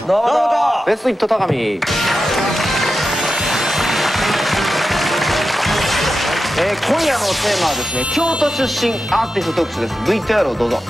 どうもベストヒット高見。えー、今夜のテーマはですね京都出身アーティスト特集です。VTR をどうぞ。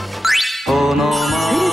古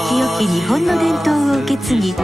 き良き日本の伝統を受け継ぎ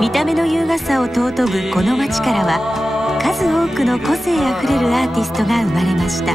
見た目の優雅さを尊ぶこの街からは数多くの個性あふれるアーティストが生まれました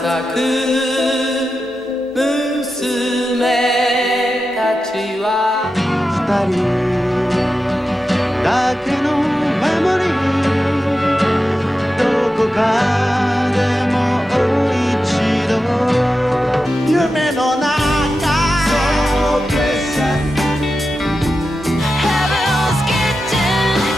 가사 그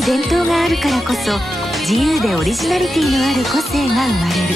き伝統があるからこそ自由でオリジナリティのある個性が生まれる。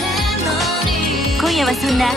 今夜はそんな京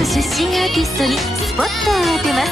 都出身アーティストにスポットを当てます。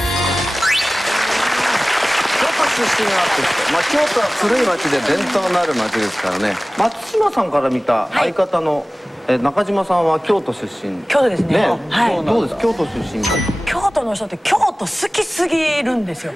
京都出身アーティスト、まあ、京都は古い町で伝統のある町ですからね。松島さんから見た相方の、え中島さんは京都出身。京都ですね。はい。どうです京都出身京都の人って京都好きすぎるんですよ。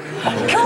京都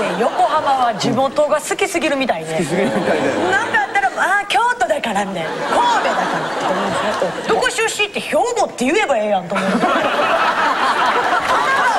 神戸横浜は地元が好きすぎるみたいで。好きすぎるみたいで。なんかあったらああ京都だからみたいな。神戸だからってどこ出身って兵庫って言えばええやんと思う。神奈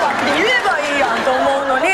川って言えばいいやんと思うのに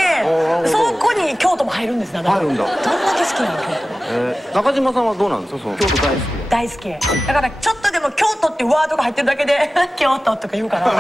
入るんですだから。入るんだ。どんだけ好きなの京都。えー中島さんはどうなんですか？その京都大好きで。大好き。だからちょっとでも京都ってワードが入ってるだけで 京都とか言うから。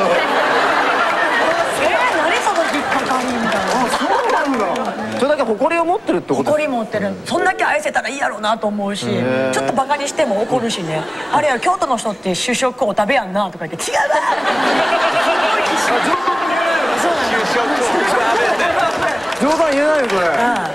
えー、何その引っかかりみたいな。そうなんだ。それだけ誇りを持ってるってこと誇り持ってる。そんだけ愛せたらいいやろうなと思うしー。ちょっとバカにしても怒るしね。あれや京都の人って主食お食べやんなとか言って違う。わ冗談言えないよこれ。あ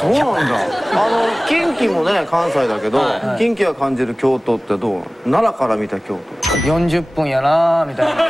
そうなんだ。あの近畿もね関西だけど、近畿が感じる京都ってどう？奈良から見た京都。40分やなみたいな。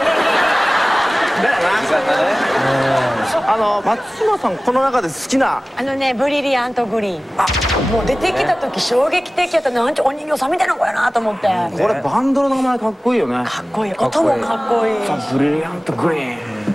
あの松島さんこの中で好きな？あのねブリリアントグリーン。あ。もう出てきた時衝撃的やったなんちお人形さんみたいな子やなと思って。かこれバンドの名前かっこいいよね。っこいい。音もかっこいい。ブリリアントグリーン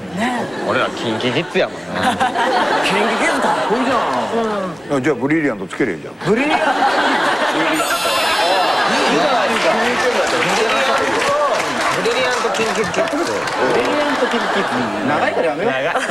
俺らキンキキッズやもんな。キンキキズかっこいいじゃん。じゃあブリリアントつけれじゃん。ブリリアントブリリアントキンキッズ。ブリリアントキンキキズ。長いからやめよう。い。やだって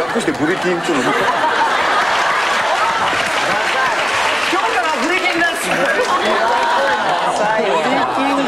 訳してブリキンっていうの。今日からブリキンですブリ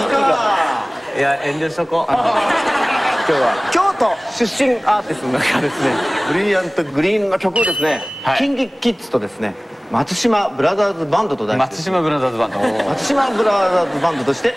キンか。いや遠慮しとこう。今日は。京都出身アーティストの中ですね。ブリリアントグリーンの曲をですね、はい。キンギキッズとですね松島ブラザーズバンドと題して松島ブラザーズバンド。松島ブラザーズバンドとして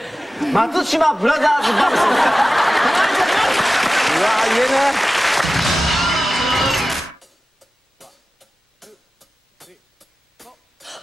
松島ブラザーズバンドうわー言えね。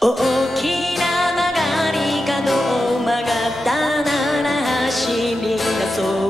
大きな曲がり角を曲がったなら走り出そう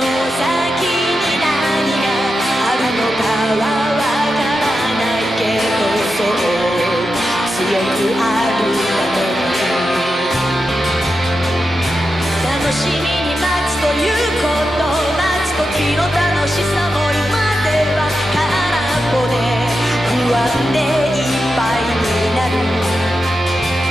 その